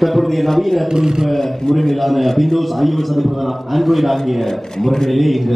தற்போதைய நவீன தொழில்நுட்ப முறைகளான விண்டோஸ் ஐஓஎஸ் அதுபோல ஆண்ட்ராய்டு ஆகிய முறைகளிலே இந்த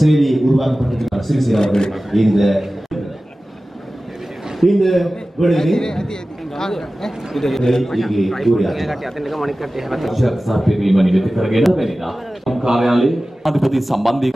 செயலி உருவாக்கப்பட்டிருக்கிறார் சிறிசி அவர்கள் இந்த இந்த வேளையிலே இங்கே கூறினார் ශක්සා පිරීම නිවෙති කරගෙන වෙනිදා කාර්යාලයේ අධිපති සම්බන්ධී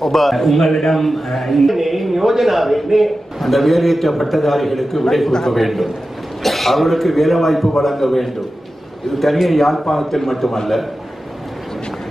ඔබ உங்களிடம் அஹ், இந்த யோஜனாவிலே அந்த வேலையற்ற பட்டதாரிகளுக்கு விடை கொடுக்க வேண்டும் அவர்களுக்கு வேலை வாய்ப்பு வழங்க வேண்டும் இது தனியே யாழ்ப்பாணத்தில் மட்டுமல்ல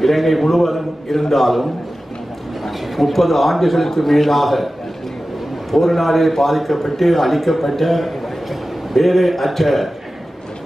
இலங்கை முழுவதும் இருந்தாலும் முப்பது ஆண்டுகளுக்கு மேலாக போரினாலே பாதிக்கப்பட்டு அழிக்கப்பட்ட வேலை அற்ற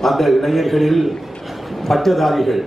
அந்த இளைஞர்களில் பட்டதாரிகள்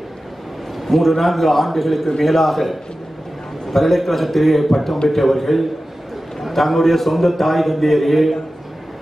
மூன்று நான்கு ஆண்டுகளுக்கு மேலாக பல்கலைக்கழகத்திலேயே பட்டம் பெற்றவர்கள் தங்களுடைய சொந்த தாய் தந்தையரையே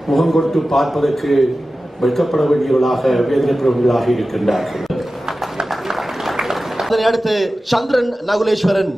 முகம் கொடுத்து பார்ப்பதற்கு வெட்கப்பட வேண்டியவர்களாக வேதனைப்படவர்களாக இருக்கின்றார்கள். அதனை அடுத்து சந்திரன் நகுலேஸ்வரன்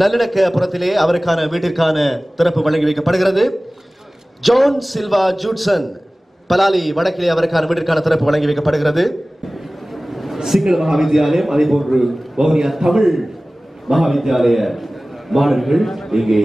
நல்லிணக்க புறத்திலே அவருக்கான வீட்டிற்கான திறப்பு வழங்கி வைக்கப்படுகிறது. ஜான் சில்வா ஜூட்சன் பலாலி வடக்கிலே அவருக்கான வீட்டிற்கான திறப்பு வழங்கி வைக்கப்படுகிறது. சிங்கள மகாவித்யாலயம் அதே போன்று வவுனியா தமிழ் மகாவித்யாலய மாணவர்கள் இங்கே